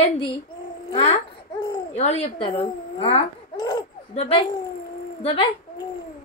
ఏంది? ఎవరు చెప్తారు? Dubai Dubai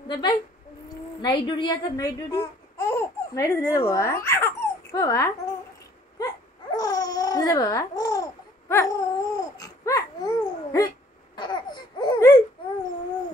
Dubai night duty చేస్తారు నైట్ డ్యూటీ నైట్ నిద్రపోవా పోవా? పో. నిద్రపోవా బిడా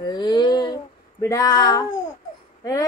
ఏ, బిడా. ఏ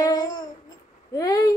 ఏయ్.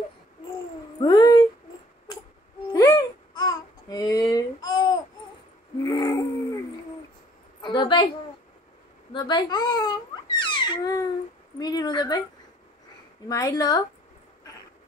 ఏ. దొబ్బై దొబ్బై మీరు నువ్వు దొబ్బై మా ఇల్లు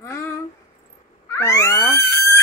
ఆ, కాదా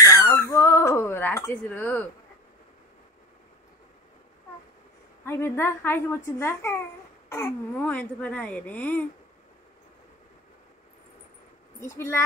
బాబో రాక్షసుడు అయిపోయిందా ఆయుషం వచ్చిందా అమ్మో ఎంత పని అయ్యని ఇస్మిల్లా ఇస్మిల్లా